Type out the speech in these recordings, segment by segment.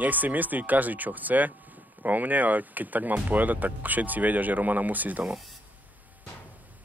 Nech si myslí každý, čo chce o mne, ale keď tak mám povedať, tak všetci vedia, že Romana musí ísť domov.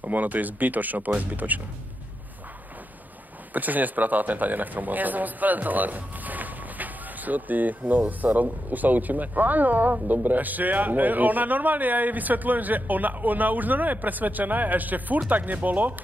Lebo ono to je zbytočné, úplne zbytočné. Prečo si nespratala ten tanier, na ktorom bola? Ja som spratala. Čo ty? No, sa ro... už sa učíme? Áno. Dobre. Ešte ja, e, Môžeš. ona normálne, ja jej vysvetľujem, že ona, ona už normálne je presvedčená a ešte furt tak nebolo,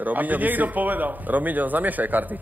aby Romiňo, by niekto si... povedal. Romiňo, zamiešaj karty.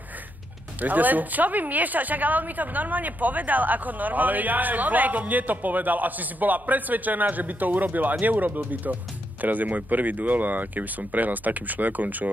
Ale čo by miešal? Však ale on mi to normálne povedal ako normálny Ale ja aj človek. Vlado mne to povedal, asi si bola presvedčená, že by to urobila a neurobil by to. Teraz je môj prvý duel a keby som prehral s takým človekom, čo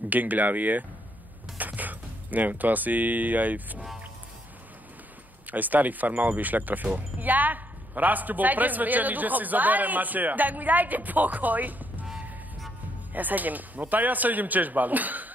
gengľavý je, tak neviem, to asi aj aj starých farmálov by šľak trafilo. Ja Rásťo bol sa idem presvedčený, že si zoberie baliť, Mateja. Tak mi dajte pokoj. Ja sa idem. No tak ja sa idem tiež baliť.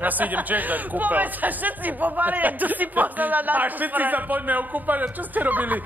Ja si idem tiež dať kúpel. Povedz sa všetci pobalili, tu si pozrela na A všetci sa poďme okúpať. A čo ste robili?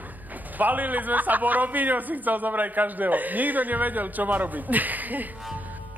Balili sme sa, bo Robíňo si chcel zobrať každého. Nikto nevedel, čo má robiť.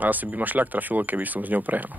Asi by ma šľak trafilo, keby som s ňou prehral.